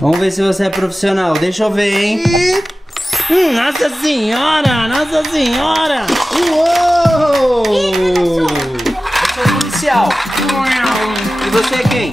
Vamos ver se você é profissional. Deixa eu ver, hein? Hum, nossa senhora! Nossa senhora! Uou! Eu sou policial. E você é quem?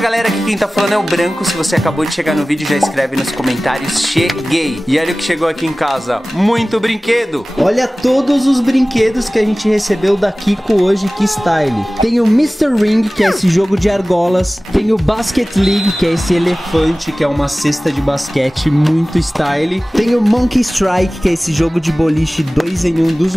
Galera, aqui quem tá falando é o Branco. Se você acabou de chegar no vídeo, já escreve nos comentários Cheguei! E olha o que chegou aqui em casa: muito brinquedo! Olha todos os brinquedos que a gente recebeu da Kiko hoje, que style! Tem o Mr. Ring, que é esse jogo de argolas. Tem o Basket League, que é esse elefante, que é uma cesta de basquete muito style. Tem o Monkey Strike, que é esse jogo de boliche 2 em 1 um dos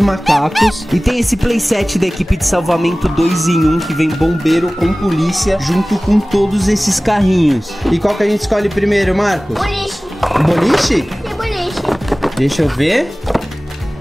macacos. E tem esse playset da equipe de salvamento 2 em 1, um, que vem bombeiro com polícia, junto com todos esses carrinhos. E qual que a gente escolhe primeiro, Marcos? Boliche. Boliche? É boliche. Deixa eu ver.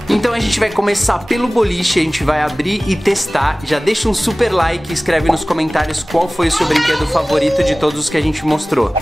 Então a gente vai começar pelo boliche, a gente vai abrir e testar. Já deixa um super like e escreve nos comentários qual foi o seu brinquedo favorito de todos os que a gente mostrou.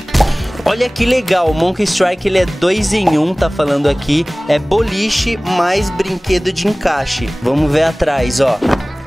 Olha que legal, o Monkey Strike ele é dois em um, tá falando aqui. É boliche mais brinquedo de encaixe. Vamos ver atrás, ó.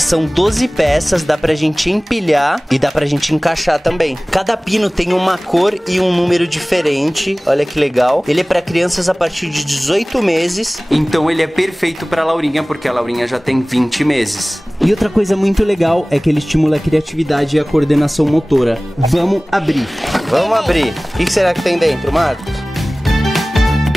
São 12 peças, dá pra gente empilhar e dá pra gente encaixar também. Cada pino tem uma cor e um número diferente. Olha que legal. Ele é para crianças a partir de 18 meses. Então ele é perfeito para Laurinha, porque a Laurinha já tem 20 meses. E outra coisa muito legal é que ele estimula a criatividade e a coordenação motora. Vamos abrir. Vamos abrir. O que será que tem dentro, Marcos?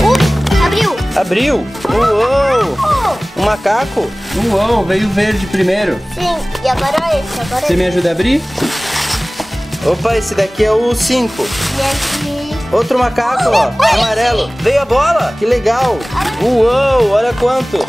Uh, abriu. Abriu! Uou! Um macaco? Uou, veio verde primeiro. sim. E agora esse. Agora Você me ajuda a abrir? Opa, esse daqui é o 5. esse. E aqui. Outro macaco, ó, amarelo. Veio a bola, que legal. Uou, olha quanto.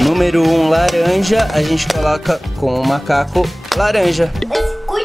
Número 1, um, laranja. A gente coloca com o macaco laranja.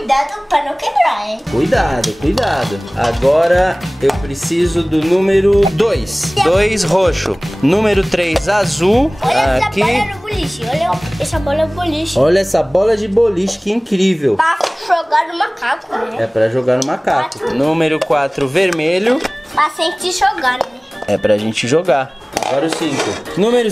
Cuidado pra não quebrar, hein? Cuidado, cuidado. Agora eu preciso do número 2. 2 roxo. Número 3 azul. Olha Aqui. essa bola no boliche. Olha essa bola no boliche. Olha essa bola de boliche, que incrível. Pra jogar no macaco, né? É pra jogar no macaco. Número 4 vermelho. Pra sentir jogar, né? É pra gente jogar. Agora o 5. Número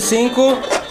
5 É.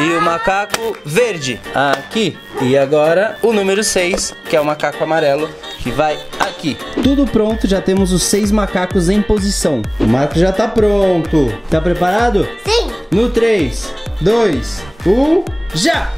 e o macaco verde. Aqui. E agora o número 6, que é o macaco amarelo, que vai aqui. Tudo pronto, já temos os seis macacos em posição. O Marco já tá pronto. Tá preparado? Sim. No 3, 2, 1, já!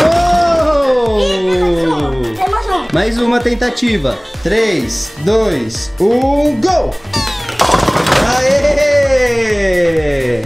Uou! Mais um. Mais uma tentativa. 3, 2, 1, go! Aê!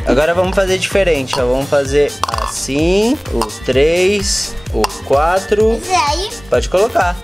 Agora vamos fazer diferente, ó. Vamos fazer assim, os três, os quatro. Esse aí. Pode colocar.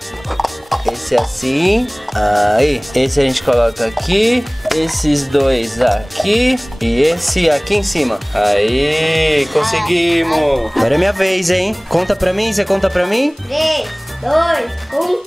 Esse assim, aí. Esse a gente coloca aqui, esses dois aqui e esse aqui em cima. Aí, conseguimos. Agora é minha vez, hein? Conta pra mim, você conta pra mim? 3, 2,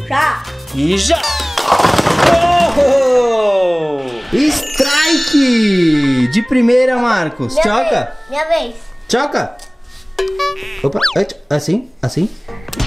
1, já. E já! Oh! Strike! De primeira, Marcos. Minha Choca! Vez. Minha vez. Choca! Opa, ai, assim, assim.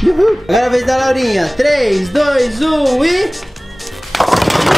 Uhul. Agora é a vez da Laurinha. 3, 2, 1 e.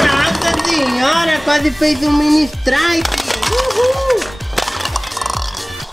Nossa senhora, quase fez um mini strike! Uhul.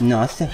Nossa!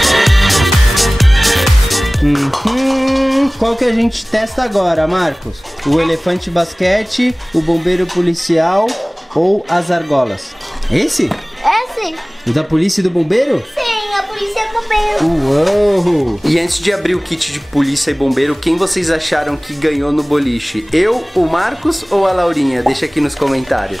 Uhum. Qual que a gente testa agora, Marcos? O elefante basquete, o bombeiro policial ou as argolas? Esse? Esse? O da polícia e do bombeiro? Sim, a polícia é bombeiro. Uou! E antes de abrir o kit de polícia e bombeiro, quem vocês acharam que ganhou no boliche? Eu, o Marcos ou a Laurinha? Deixa aqui nos comentários.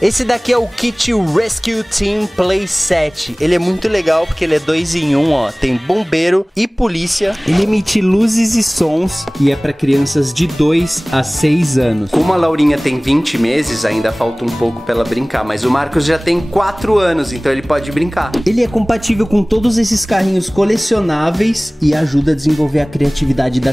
Esse daqui é o kit Rescue Team Play 7. Ele é muito legal porque ele é dois em um, ó. Tem bombeiro e polícia. Ele emite luzes e sons e é para crianças de 2 a 6 anos. Como a Laurinha tem 20 meses, ainda falta um pouco para ela brincar, mas o Marcos já tem 4 anos, então ele pode brincar. Ele é compatível com todos esses carrinhos colecionáveis e ajuda a desenvolver a criatividade da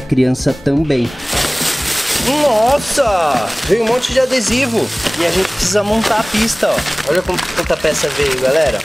criança também. Nossa! Veio um monte de adesivo. E a gente precisa montar a pista, ó. Olha como, quanta peça veio, galera.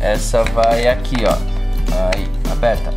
Essa vai aqui, ó. Aí, aperta.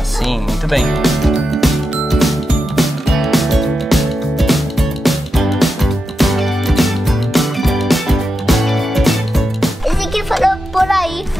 Assim, muito bem.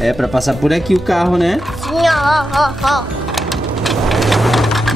É pra passar por aqui o carro, né? Sim, ó, ó, ó.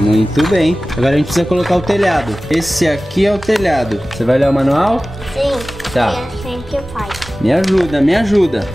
Muito bem. Agora a gente precisa colocar o telhado. Esse aqui é o telhado. Você vai ler o manual? Sim. Tá. É assim que faz. Me ajuda, me ajuda.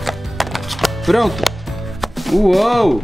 Pronto. Uou!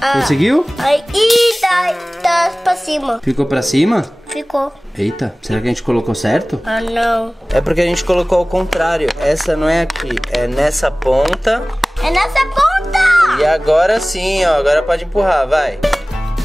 Ah. Conseguiu? Aí, e dá, dá pra cima. Ficou pra cima? Ficou. Eita, será que a gente colocou certo? Ah, não. É porque a gente colocou ao contrário. Essa não é aqui, é nessa ponta. É nessa ponta! E agora sim, ó. Agora pode empurrar, vai.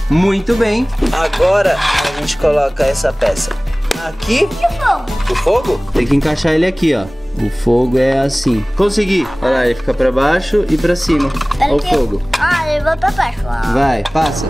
Muito bem. Agora a gente coloca essa peça aqui. E o fogo? O fogo? Tem que encaixar ele aqui, ó. O fogo é assim. Consegui. Olha lá, ele fica pra baixo e pra cima. Olha o fogo. Ah, ele vai pra baixo. ó. Vai, passa.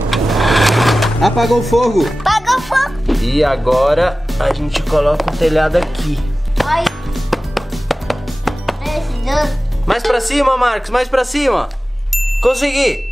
Apagou o fogo. Paga o fogo. E agora a gente coloca o telhado aqui. Ai. Mais pra cima, Marcos, mais pra cima. Consegui.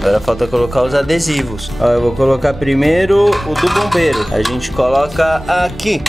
Agora falta colocar os adesivos. Ó, eu vou colocar primeiro o do bombeiro. A gente coloca aqui.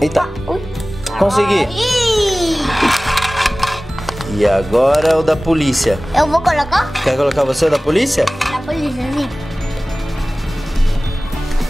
Eita. Ui. Consegui. E agora o da polícia. Eu vou colocar Quer colocar você o da polícia? na polícia.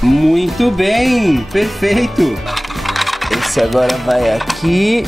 Muito bem, perfeito. Esse agora vai aqui.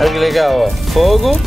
Olha que legal, ó. Fogo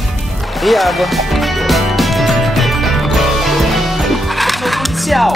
e água. Eu sou policial.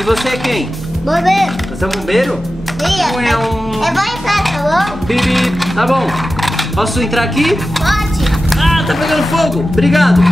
E você é quem? Bombeiro. Você é bombeiro? Sim, é, é vai entrar, tá bom? Bibi, tá bom. Posso entrar aqui? Pode. Tá pegando fogo. Obrigado.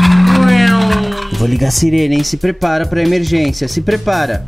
Vou ligar a sirene, hein? Se prepara pra emergência. Se prepara.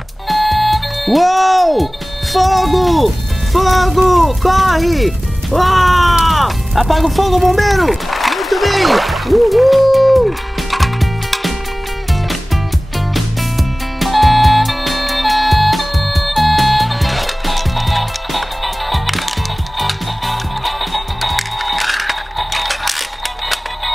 Uou! Fogo! Fogo! Corre! Uau! Apaga o fogo, bombeiro! Muito bem! Uhul!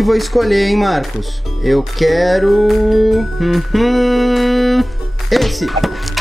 Que vou escolher, hein, Marcos? Eu quero. Uhum. Esse!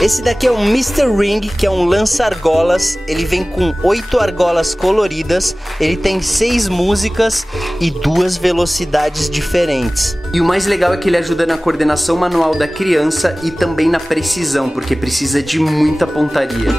Esse daqui é um Mr. Ring, que é um lança-argolas. Ele vem com oito argolas coloridas. Ele tem seis músicas e duas velocidades diferentes. E o mais legal é que ele ajuda na coordenação manual da criança e também na precisão, porque precisa de muita pontaria.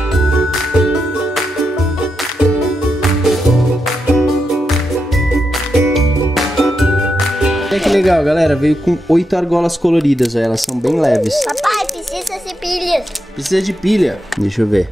Legal, galera. Veio com oito argolas coloridas, ó. elas são bem leves. Papai, precisa ser pilhas. Precisa de pilha. Deixa eu ver.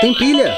Tem pilha.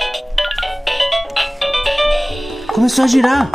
Começou a girar.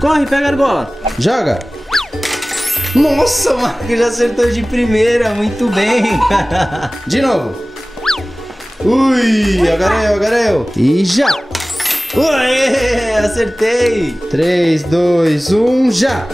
Corre, pega a argola. Joga. Nossa, o Marco já acertou de primeira. Muito bem. de novo. Ui, agora eu, agora eu. E já. Ué, acertei. 3, 2, 1, já.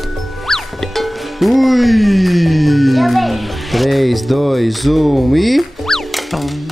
Ui. 3, 2, 1 e.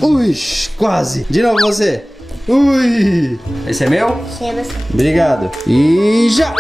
Ui, quase. De novo você. Ui. Esse é meu? Sim, é você. Obrigado. E já.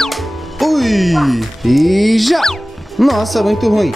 Ui. E já. Nossa, muito ruim.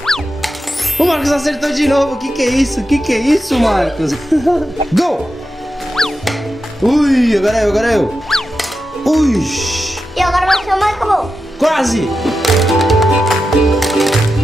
O Marcos acertou de novo. O que, que é isso? O que, que é isso, Marcos? Go! Ui, agora eu, agora eu. Ui. E agora vai chamar e acabou. Quase.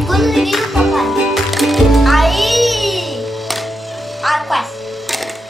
Conseguiu, papai. Aí. Ah, quase.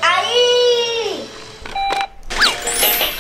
Aí.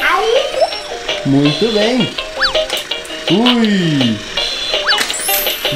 Aí. Muito bem. Ui.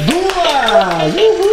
Duas. Uhul.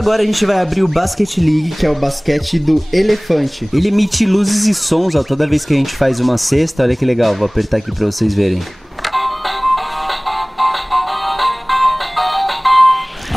Agora a gente vai abrir o Basket League, que é o basquete do elefante. Ele emite luzes e sons, ó, toda vez que a gente faz uma cesta. Olha que legal, vou apertar aqui pra vocês verem.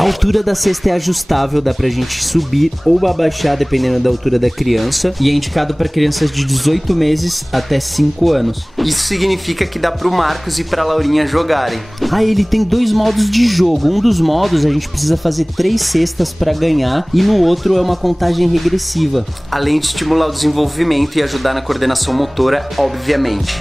Altura da cesta é ajustável, dá pra gente subir ou abaixar dependendo da altura da criança e é indicado para crianças de 18 meses até 5 anos. Isso significa que dá pro Marcos e pra Laurinha jogarem. Ah, ele tem dois modos de jogo. Um dos modos a gente precisa fazer três cestas pra ganhar e no outro é uma contagem regressiva. Além de estimular o desenvolvimento e ajudar na coordenação motora, obviamente.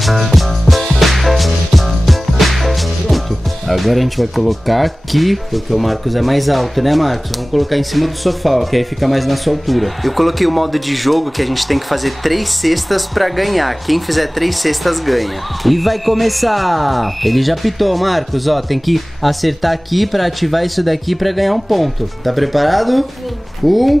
Agora a gente vai colocar aqui, porque o Marcos é mais alto, né, Marcos? Vamos colocar em cima do sofá, ó, que aí fica mais na sua altura. Eu coloquei o modo de jogo que a gente tem que fazer três cestas pra ganhar. Quem fizer três cestas ganha. E vai começar! Ele já pitou, Marcos, ó. Tem que acertar aqui pra ativar isso daqui pra ganhar um ponto. Tá preparado? Sim. Um,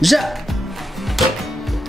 já!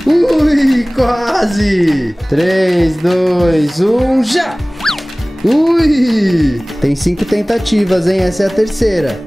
Ui, quase! 3, 2, 1, já! Ui! Tem cinco tentativas, hein? Essa é a terceira.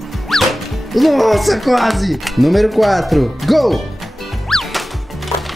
Nossa, quase! Número 4, gol!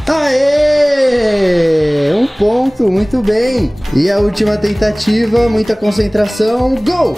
Aê! Um ponto, muito bem. E a última tentativa, muita concentração, gol!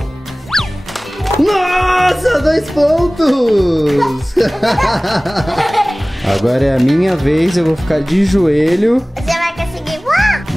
Nossa, dois pontos! Agora é a minha vez, eu vou ficar de joelho.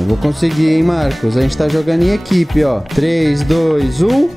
Vou conseguir, hein, Marcos? A gente tá jogando em equipe, ó. 3, 2, 1.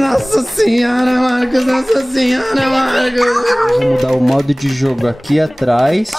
Nossa senhora, Marcos! Nossa senhora, Marcos! Vamos mudar o modo de jogo aqui atrás.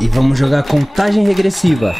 E vamos jogar contagem regressiva.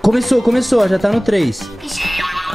Começou, começou, já tá no 3.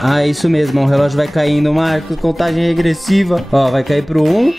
Ah, é isso mesmo, o relógio vai caindo, Marcos. Contagem regressiva. Ó, vai cair pro 1.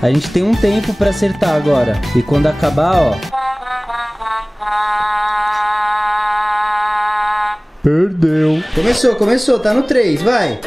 A gente tem um tempo pra acertar agora. E quando acabar, ó. Perdeu. Começou, começou. Tá no 3, vai.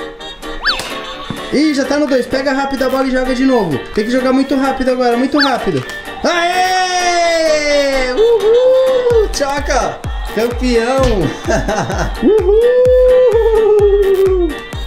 Ih, já tá no 2. Pega rápido a bola e joga de novo. Tem que jogar muito rápido agora, muito rápido. Aê! Uhul! Choca! Campeão! Uhul!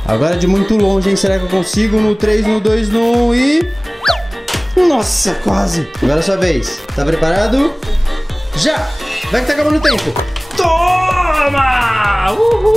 Agora de muito longe, hein? Será que eu consigo? No 3, no 2, no 1 e... Nossa, quase. Agora é a sua vez. Tá preparado? Já! Vai que tá acabando o tempo. Toma! Uhul!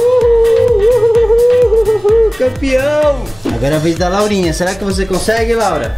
Uhul! Campeão! Agora é a vez da Laurinha. Será que você consegue, Laura?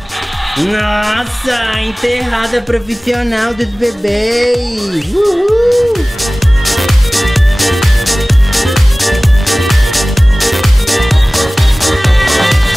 Nossa, enterrada profissional dos bebês. Uhul!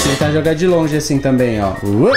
Tentar jogar de longe assim também, ó. Uh!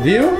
Viu?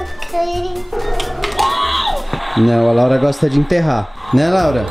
Não, a Laura gosta de enterrar. Né, Laura?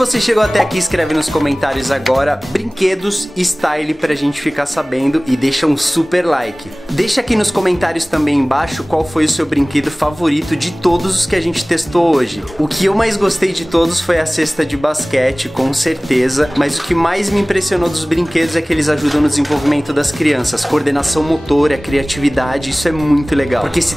Você chegou até aqui, escreve nos comentários agora brinquedos style pra gente ficar sabendo e deixa um super like. Deixa aqui nos comentários também embaixo qual foi o seu brinquedo favorito de todos os que a gente testou hoje. O que eu mais gostei de todos foi a cesta de basquete, com certeza, mas o que mais me impressionou dos brinquedos é que eles ajudam no desenvolvimento das crianças, coordenação motora, criatividade, isso é muito legal. Porque se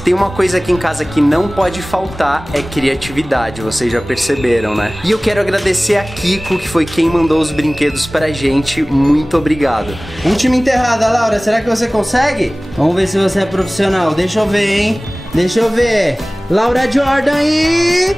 tem uma coisa aqui em casa que não pode faltar é criatividade, vocês já perceberam, né? E eu quero agradecer agradecer a Kiko, que foi quem mandou os brinquedos pra gente. Muito obrigado. Última enterrada, Laura. Será que você consegue? Vamos ver se você é profissional. Deixa eu ver, hein? Deixa eu ver. Laura Jordan e...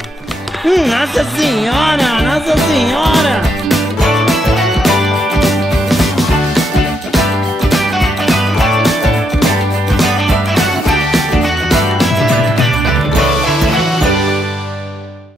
Hum, nossa senhora! Nossa senhora!